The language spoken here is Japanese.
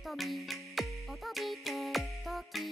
瞳を閉じて時